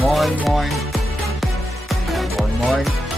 Moin, moin. Moin, moin.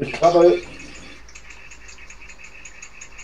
Ich krabbel.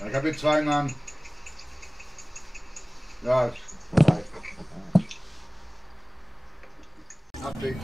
Ich habe hier zwei Mann. Ja, ist vorbei. Abweg.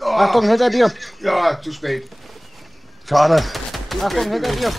Achtung, hinter dir! Ja, zu spät. Schade. Zu Achtung, spät hinter dir!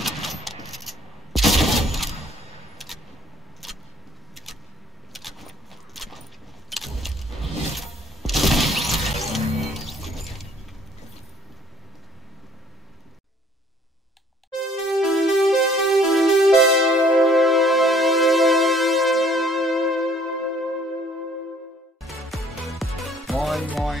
Moin, moin.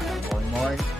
Ja, moin, moin.